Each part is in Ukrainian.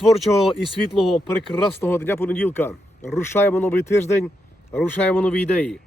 творчого і світлого, прекрасного дня понеділка. Рушаємо новий тиждень, рушаємо нові ідеї.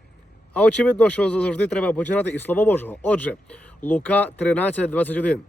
А очевидно, що завжди треба починати із Слова Божого. Отже, Лука 13:21.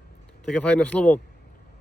Таке файне слово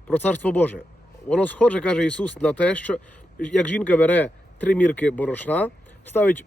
про царство Боже. Воно схоже, каже Ісус, на те, що як жінка бере три мірки борошна, ставить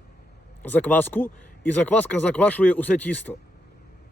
закваску, і закваска заквашує усе тісто.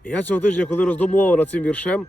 І я цього тижня, коли роздумував над цим віршем,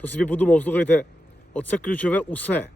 то собі подумав: слухайте, оце ключове усе.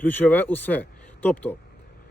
Ключове усе. Тобто,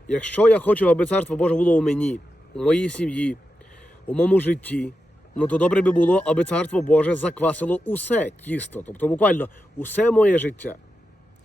якщо я хочу, аби царство Боже було у мені, у моїй сім'ї, у моєму житті, ну то добре би було, аби царство Боже заквасило усе тісто. Тобто, буквально усе моє життя,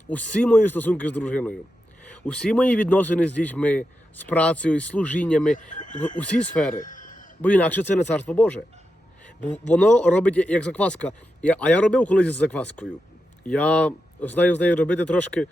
усі мої стосунки з дружиною, усі мої відносини з дітьми, з працею, з служіннями, в- усі сфери. Бо інакше це не царство Боже. Бо воно робить як закваска. А я робив колись з закваскою. Я знаю з нею робити трошки,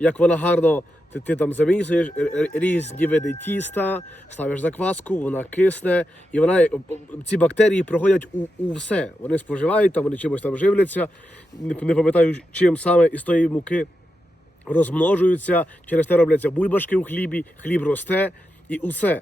як вона гарно. Ти, ти там замісуєш різні види тіста, ставиш закваску, вона кисне, і вона ці бактерії проходять у, у все. Вони споживають там, вони чимось там живляться. Не, пам'ятаю, чим саме із тої муки розмножуються, через те робляться бульбашки у хлібі, хліб росте і усе.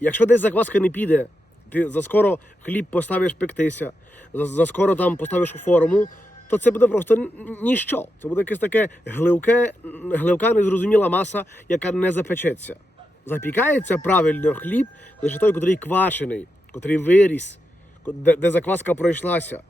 Якщо десь закваска не піде, ти заскоро хліб поставиш пектися, за- заскоро там поставиш у форму, то це буде просто ніщо. Це буде якесь таке гливке, гливка незрозуміла маса, яка не запечеться. Запікається правильно хліб, лише той, котрий квашений, котрий виріс, де, де закваска пройшлася,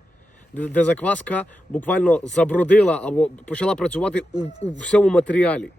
де, де закваска буквально забродила або почала працювати у, у всьому матеріалі.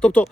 Тобто,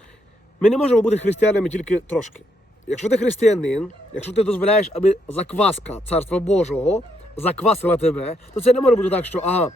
ми не можемо бути християнами тільки трошки. Якщо ти християнин, якщо ти дозволяєш, аби закваска Царства Божого заквасила тебе, то це не може бути так, що ага,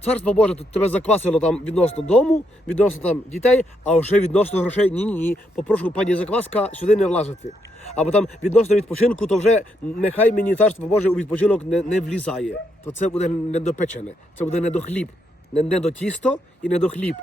Царство Боже тебе заквасило там відносно дому, відносно там дітей, а вже відносно грошей. Ні, ні. Попрошу пані закваска сюди не влазити. Або там відносно відпочинку, то вже нехай мені царство Боже у відпочинок не, не влізає. То це буде недопечене, це буде не до хліб, не, не до тісто і не до хліб.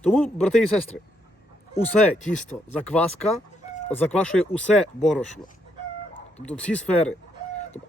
Тому, брати і сестри, усе тісто, закваска заквашує усе борошно. Тобто всі сфери.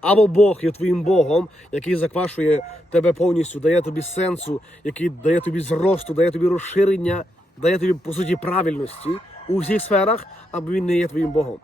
Або Бог є твоїм Богом, який заквашує тебе повністю, дає тобі сенсу, який дає тобі зросту, дає тобі розширення, дає тобі, по суті, правильності у всіх сферах, або він не є твоїм Богом.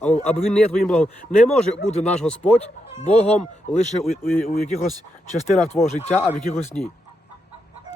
Або він не є твоїм Богом. Не може бути наш Господь Богом лише у, у, у якихось частинах твого життя, а в якихось ні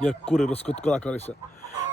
як кури розкоткалися.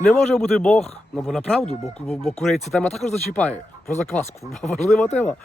Не може бути Бог, ну бо направду, бо, бо, бо курей ця тема також зачіпає про закваску. Важлива тема.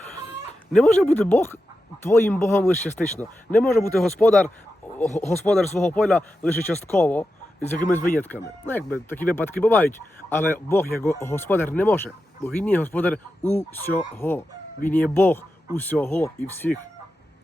Не може бути Бог твоїм Богом лише частично. Не може бути господар, господар свого поля лише частково з якимись винятками. Ну, якби такі випадки бувають. Але Бог як господар не може, бо він є господар усього. Він є Бог усього і всіх.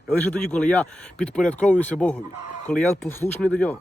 Лише тоді, коли я підпорядковуюся Богові, коли я послушний до нього,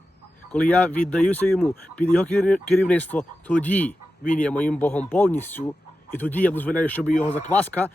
коли я віддаюся йому під його керівництво, тоді він є моїм Богом повністю, і тоді я дозволяю, щоб його закваска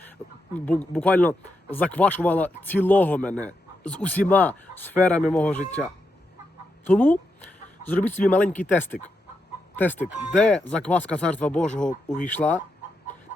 буквально заквашувала цілого мене з усіма сферами мого життя. Тому зробіть собі маленький тестик. Тестик, де закваска Царства Божого увійшла,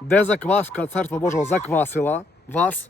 де закваска Царства Божого заквасила вас,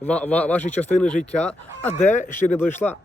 ва- ва- ваші частини життя, а де ще не дійшла.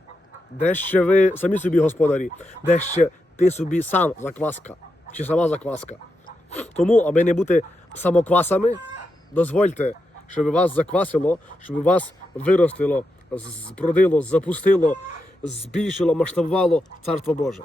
Де ще ви самі собі господарі, де ще ти собі сам закваска чи сама закваска. Тому, аби не бути самоквасами, дозвольте, щоб вас заквасило, щоб вас виростило, збродило, запустило, збільшило, масштабувало Царство Боже.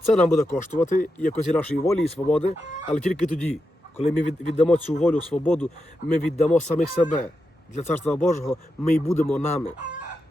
Це нам буде коштувати якось нашої волі і свободи, але тільки тоді, коли ми віддамо цю волю, свободу, ми віддамо самих себе для Царства Божого, ми й будемо нами,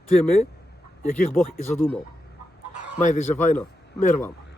тими, яких Бог і задумав. Майте же файно, мир вам!